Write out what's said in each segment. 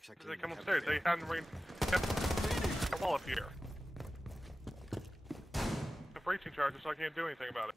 Tracks I As they come have upstairs, they hadn't rain. kept a wall up here. The breaching charges, so I can't do anything about it.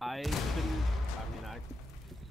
I couldn't. I mean, I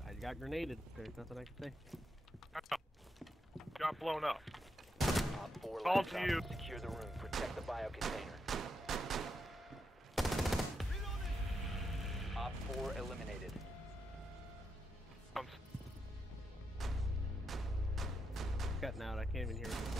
I got grenaded. There's nothing I can say. I know. Got blown up. Op 4 Call to you. Secure the room. Protect the bio container. Op 4 eliminated. Cutting out. I can't even hear it.